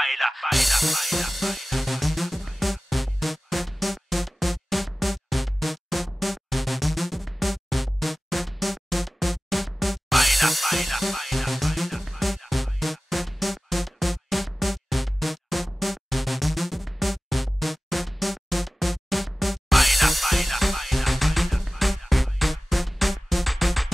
baila, baila, baila,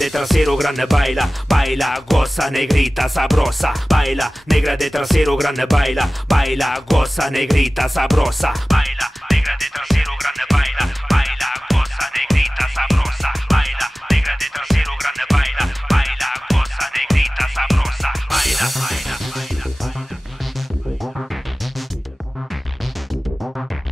de trasero grande baila, baila, goza, negrita sabrosa, baila, negra de trasero grande baila, baila, goza, negrita sabrosa, baila, negra de trasero grande baila, baila, goza, negrita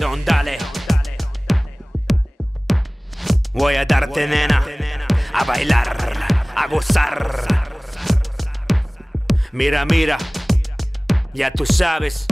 Dale, don, dale. Voy a darte, nena, a bailar, a gozar. Mira, mira, ya tú sabes.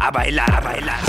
A bailar, a bailar.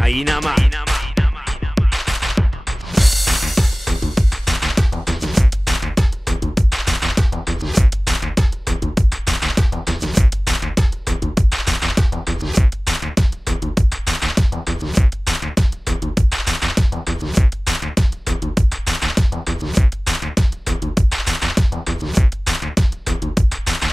Ahí nada más.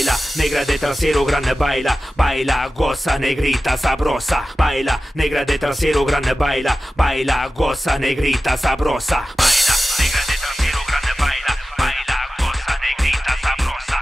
Baila, negra de trasero grande baila, baila, goza, negrita sabrosa, baila, negra de trasero grande baila, baila, goza, negrita sabrosa, baila, negra de trasero baila, baila, goza, negrita sabrosa.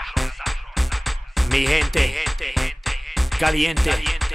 Mi gente, caliente.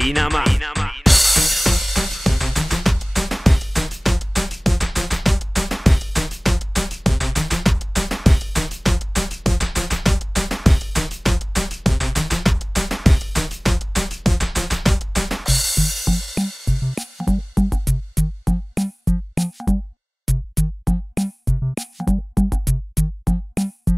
Ahí nada más.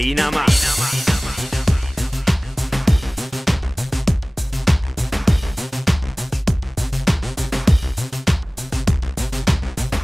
nada más.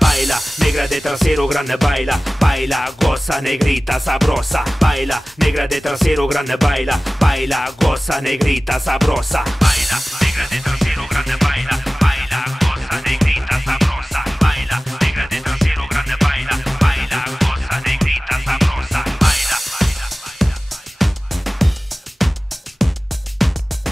Baila, negra de trasero, grande baila, baila, goza, negrita sabrosa, baila, negra de trasero, grande baila, baila, goza, negrita sabrosa, baila, negra de trasero, grande baila.